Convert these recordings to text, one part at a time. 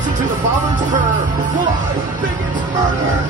listen to the bomber's prayer. Why bigots murder?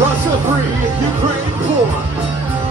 Russia free, Ukraine poor.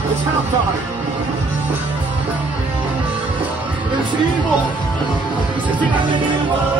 It's halftime. It's evil. It's evil.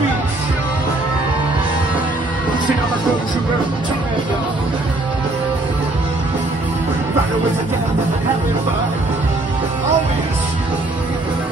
The Beach. Sing out my go to Canada. Right away to down and having fun. Always.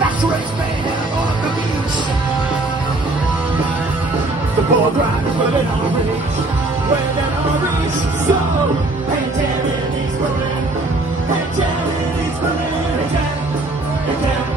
That's race man on the beach. The ball grind within our reach. Within our reach. So, hey, damn it, he's running. Hey, damn it, he's running. Hey, damn, hey, damn,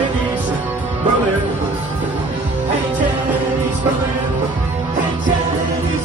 it, he's running.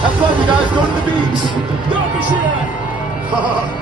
Have fun, you guys. Go to the beach. Go, Michelle.